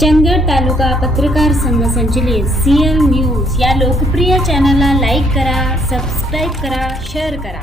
चंदगड तालुका पत्रकार संघ संचलित सीएल न्यूज या लोकप्रिय चॅनलला लाईक करा सबस्क्राईब करा शेअर करा.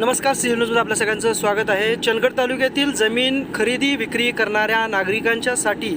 नमस्कार सी न्यूजमध्ये आपल्या सगळ्यांचं स्वागत आहे. चंदगड तालुक्यातील जमीन खरेदी विक्री करणाऱ्या नागरिकांच्यासाठी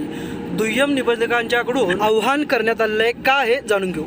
दुय्यम निबंधकांच्याकडून आव्हान करण्यात आलेलं आहे. का हे जाणून घेऊ.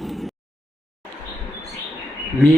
मी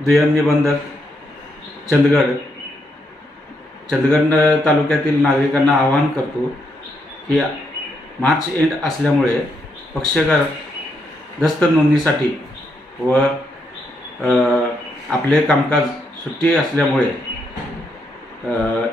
दुय्यम निबंधक चंदगड चंदगड तालुक्यातील नागरिकांना आवाहन करतो ही मार्च एंड असल्यामुळे पक्षकार दस्त नोंदणीसाठी व आपले कामकाज सुट्टी असल्यामुळे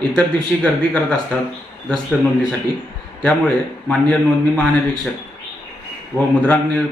इतर दिवशी गर्दी करत असतात दस्त नोंदणीसाठी. त्यामुळे माननीय नोंदणी महानिरीक्षक व मुद्रांक नि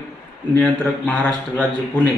नियंत्रक महाराष्ट्र राज्य पुणे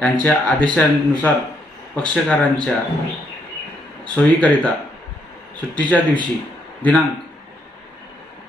यांच्या आदेशानुसार पक्षकारांच्या सोयीकरिता सुट्टीच्या दिवशी दिनांक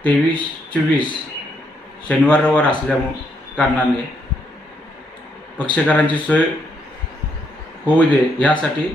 तेवीस चोवीस शनिवार रविवार असल्या कारणाने पक्षकारांची सोय होऊ दे यासाठी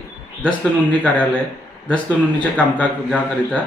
दस्त नोंदणी कार्यालय दस्त नोंदणीच्या कामकाजाकरिता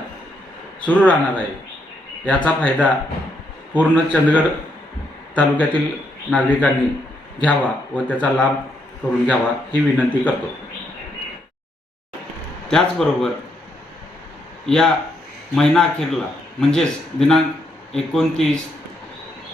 सुरू राहणार आहे. याचा फायदा पूर्ण चंदगड तालुक्यातील नागरिकांनी घ्यावा व त्याचा लाभ करून घ्यावा ही विनंती करतो. त्याचबरोबर या महिना अखेरला म्हणजेच दिनांक एकोणतीस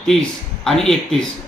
तीस आणि एकतीस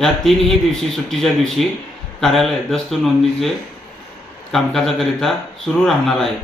या तीनही दिवशी सुट्टीच्या दिवशी कार्यालय दस्त नोंदणीचे कामकाजाकरिता सुरू राहणार आहे.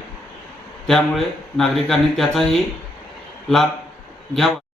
त्यामुळे नागरिकांनी त्याचाही लाभ घ्यावा.